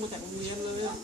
มาจากโรงเรียนเลยอะ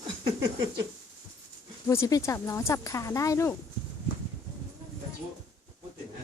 ดูสิไปจับน้องจับขาได้ลูกแต่พูดพูดถึงนะ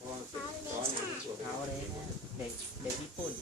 พอเสร็จร้อนเนี่ยสวยเขาเลยนะเด็กเด็กญี่ปุ่น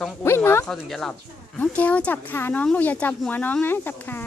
ต้องอุ๊อุ้ยมเนอะว่าเขาถึงจะหลับ น้องแก้วจับขาน้องลูกอย่าจับหัวน้องนะ จับขา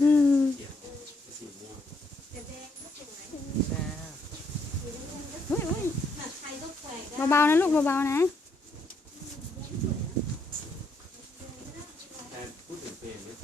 อืม อุ๊ยอุ๊ย เบาๆนะลูกเบาๆนะแต่พูดถึงเปลี่ยนเนี่ย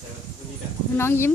แต่วันนี้แบบน้องยิ้ม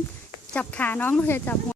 จับขาน้องลูกอย่าจับหัว